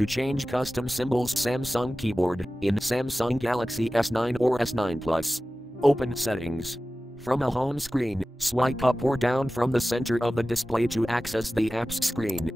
To change custom symbols Samsung keyboard in Samsung Galaxy S9 or S9 Plus. Open settings. From a home screen, swipe up or down from the center of the display to access the apps screen.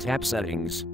Tap Settings.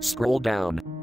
Scroll down.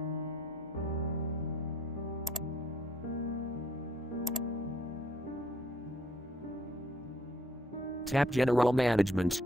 Tap General Management.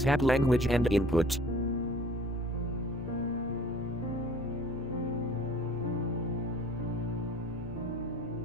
Tap Language and Input.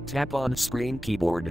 Tap on Screen Keyboard.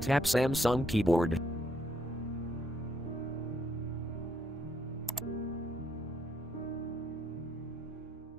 Tap Samsung Keyboard.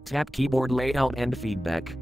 Tap Keyboard Layout and Feedback.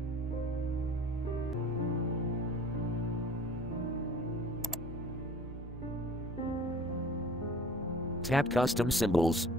Tap Custom Symbols.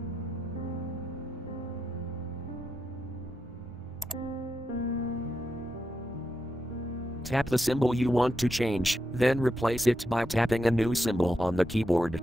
Tap the symbol you want to change, then replace it by tapping a new symbol on the keyboard.